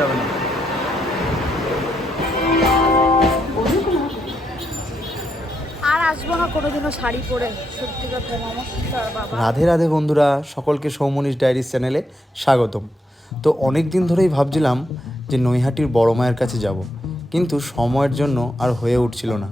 যাবে না। আর আসব না কোনোদিনও শাড়ি পরে। সত্যি কথা নমস্কার বাবা। রাধে রাধে বন্ধুরা সকলকে সৌমনিশ ডায়েরির চ্যানেলে স্বাগতম। তো অনেক দিন ধরেই ভাবছিলাম যে নৈহাটির বড় মায়ের কাছে যাব কিন্তু সময়ের জন্য আর হয়ে উঠছিল না।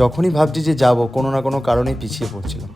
যখনই ভাবছি যে যাব কোনো না কোনো কারণে পিছিয়ে পড়ছিলাম।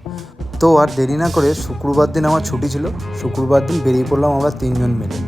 তো আর দেরি না করে শুক্রবার দিন আমার ছুটি ছিল শুক্রবার দিন বেরিয়ে পড়লাম আমরা তিনজন মিলে।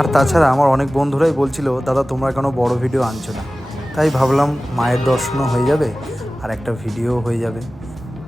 আর তাছাড়া আমার অনেক বন্ধুরাই বলছিল, দাদা, তোমরা কেন বড় ভিডিও আনছো না? তাই ভাবলাম মায়ের দর্শনও হয়ে যাবে আর একটা ভিডিও হয়ে যাবে।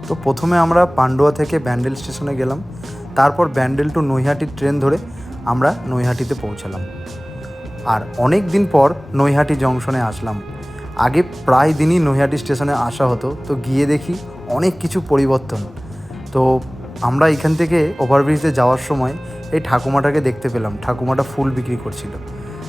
তো প্রথমে আমরা পান্ডুয়া থেকে ব্যান্ডেল স্টেশনে গেলাম। তারপর ব্যান্ডেল টু নৈহাটি ট্রেন ধরে আমরা নৈহাটিতে পৌঁছালাম। আর অনেক দিন পর নৈহাটি জংশনে আসলাম। আগে প্রায় দিনই নৈহাটি স্টেশনে আসা হতো। তো গিয়ে দেখি অনেক কিছু পরিবর্তন। তো আমরা এখান থেকে ওভারব্রিজে যাওয়ার সময় এই ঠাকুমাটাকে দেখতে পেলাম। ঠাকুমাটা ফুল বিক্রি করছিল।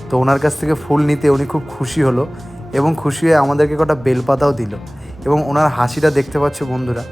তো ওনার কাছ থেকে ফুল নিতে উনি খুব খুশি হলো এবং খুশি হয়ে আমাদেরকে কটা বেলপাতাও দিল এবং ওনার হাসিটা দেখতে পাচ্ছ বন্ধুরা।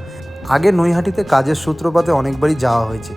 আগে নৈহাটিতে কাজের সূত্রপাতে অনেকবারই যাওয়া হয়েছে,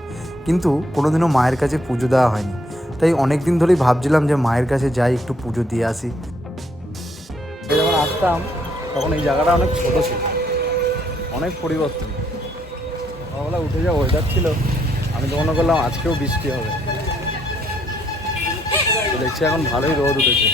কিন্তু কোনোদিনও মায়ের কাছে পুজো দেওয়া হয়নি। তাই অনেক দিন ধরেই ভাবছিলাম যে মায়ের কাছে যাই, একটু পুজো দিয়ে আসি। যখন আসতাম, তখন এই জায়গাটা অনেক ছোট ছিল। অনেক পরিবর্তন। সকালবেলা উঠে যা ওয়েদার ছিল আমি তো মনে করলাম আজকেও বৃষ্টি হবে। দেখছি এখন ভালোই রোদ উঠেছে।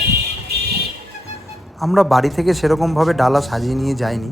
আমরা বাড়ি থেকে সেরকমভাবে ডালা সাজিয়ে নিয়ে যাইনি।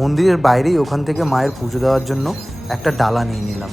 মন্দিরের বাইরেই ওখান থেকে মায়ের পুজো দেওয়ার জন্য একটা ডালা নিয়ে নিলাম।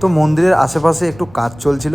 তো মন্দিরের আশেপাশে একটু কাজ চলছিল।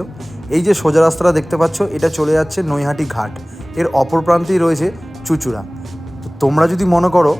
এই যে সোজা রাস্তাটা দেখতে পাচ্ছ, এটা চলে যাচ্ছে নৈহাটি ঘাট। এর অপর প্রান্তেই রয়েছে চুচুড়া। তোমরা যদি মনে করো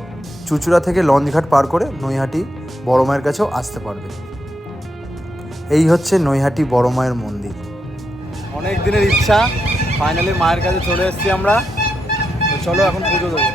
চুচুড়া থেকে লঞ্চ ঘাট পার করে নৈহাটি বড় মায়ের কাছেও আসতে পারবে। এই হচ্ছে নৈহাটি বড় মায়ের মন্দির। অনেক দিনের ইচ্ছা ফাইনালি মায়ের কাছে চলে এসেছি আমরা। তো চলো এখন পুজো দেবো।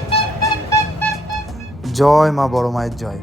জয় মা বড় মায়ের জয়।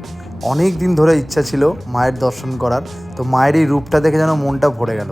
অনেক দিন ধরে ইচ্ছা ছিল মায়ের দর্শন করার তো মায়ের এই রূপটা দেখে যেন মনটা ভরে গেল।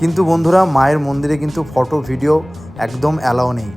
কিন্তু বন্ধুরা মায়ের মন্দিরে কিন্তু ফটো ভিডিও একদম অ্যালাও নেই।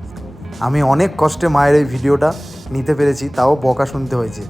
আমি অনেক কষ্টে মায়ের এই ভিডিওটা নিতে পেরেছি, তাও বকা শুনতে হয়েছে।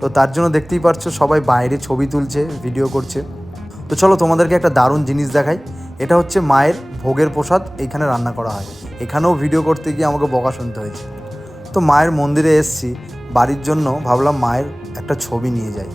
তো তার জন্য দেখতেই পারছ, সবাই বাইরে ছবি তুলছে ভিডিও করছে। তো চলো তোমাদেরকে একটা দারুণ জিনিস দেখাই। এটা হচ্ছে মায়ের ভোগের প্রসাদ এইখানে রান্না করা হয়। এখানেও ভিডিও করতে গিয়ে আমাকে বকা শুনতে হয়েছে। তো মায়ের মন্দিরে এসছি, বাড়ির জন্য ভাবলাম মায়ের একটা ছবি নিয়ে যাই।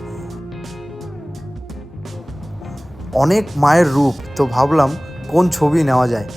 অনেক মায়ের রূপ, তো ভাবলাম কোন ছবি নেওয়া যায়।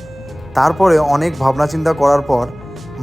তারপরে অনেক ভাবনা চিন্তা করার পর,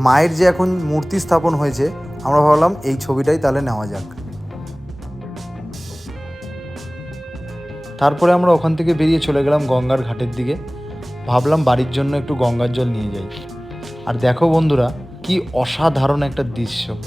মায়ের যে এখন মূর্তি স্থাপন হয়েছে আমরা ভাবলাম এই ছবিটাই তাহলে নেওয়া যাক। তারপরে আমরা ওখান থেকে বেরিয়ে চলে গেলাম গঙ্গার ঘাটের দিকে। ভাবলাম বাড়ির জন্য একটু গঙ্গার জল নিয়ে যাই। আর দেখো বন্ধুরা কি অসাধারণ একটা দৃশ্য।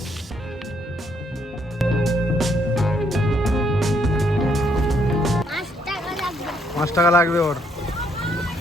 পাঁচ টাকা লাগবে। ওর।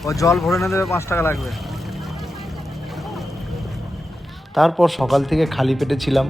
ও জল ভরে না দেবে পাঁচ টাকা লাগবে। তারপর সকাল থেকে খালি পেটে ছিলাম,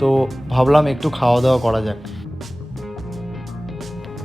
তো ভাবলাম একটু খাওয়া দাওয়া করা যাক।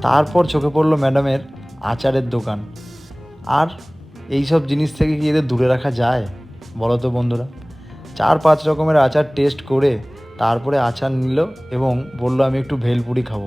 তারপর চোখে পড়ল ম্যাডামের আচারের দোকান। আর এই সব জিনিস থেকে কি এদের দূরে রাখা যায়? বলো তো বন্ধুরা। চার পাঁচ রকমের আচার টেস্ট করে তারপরে আচার নিল এবং বলল, আমি একটু ভেলপুরি খাব।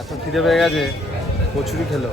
এত খিদে পেয়ে গেছে, কচুরি খেলো,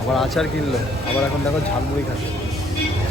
আবার আচার কিনলো, আবার এখন দেখো ঝালমুড়ি খাচ্ছে।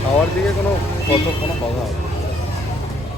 খাওয়ার দিকে কোনো কত কোনো কথা হবে না। চন্ডালি লাগে চন্ডালি রোদে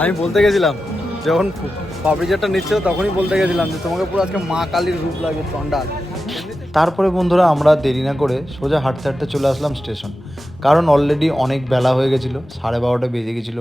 আমি বলতে গেছিলাম যখন পাপড়ি চাটটা নিচ্ছিল তখনই বলতে গেছিলাম যে তোমাকে পুরো আজকে মা কালীর রূপ লাগে চন্ডাল তারপরে বন্ধুরা আমরা দেরি না করে সোজা হাঁটতে হাঁটতে চলে আসলাম স্টেশন। কারণ অলরেডি অনেক বেলা হয়ে গেছিল সাড়ে বারোটা বেজে গেছিল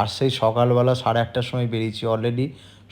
আর সেই সকালবেলা সাড়ে আটটার সময় বেরিয়েছি অলরেডি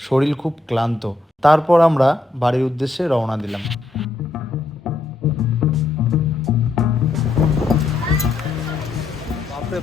শরীর খুব ক্লান্ত। তারপর আমরা বাড়ির উদ্দেশ্যে রওনা দিলাম।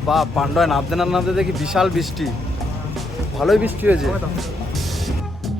বাপ পান্ডয় নামতে না নামতে দেখি বিশাল বৃষ্টি। ভালোই বৃষ্টি হয়েছে।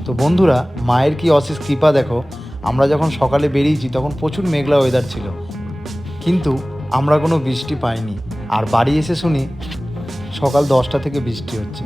তো বন্ধুরা, মায়ের কি অশেষ কৃপা দেখো? আমরা যখন সকালে বেরিয়েছি, তখন প্রচুর মেঘলা ওয়েদার ছিল। কিন্তু আমরা কোনো বৃষ্টি পাইনি। আর বাড়ি এসে শুনি সকাল দশটা থেকে বৃষ্টি হচ্ছে।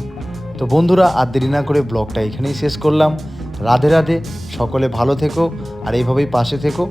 তো বন্ধুরা, আর দেরি না করে ব্লগটা এখানেই শেষ করলাম। রাধে রাধে, সকলে ভালো থেকো আর এইভাবেই পাশে থেকো।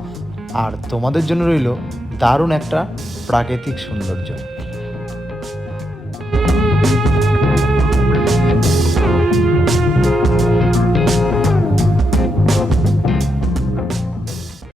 আর তোমাদের জন্য রইল দারুণ একটা প্রাকৃতিক সৌন্দর্য।